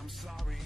I'm sorry.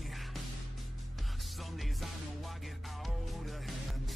Some days I know I get out of hand.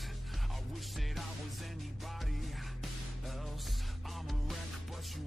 I wish that I was anybody else. I'm a wreck, but you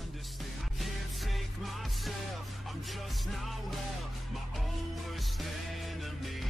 understand. I can't take myself, I'm just not well. My own worst enemy.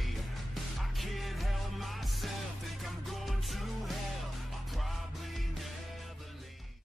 I can't help myself, think I'm going to hell. I'll probably never leave.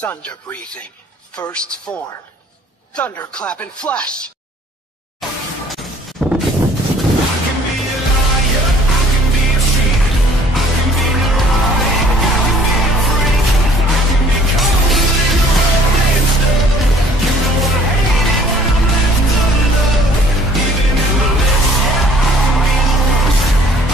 Thunder breathing. First form. Thunderclap and flash.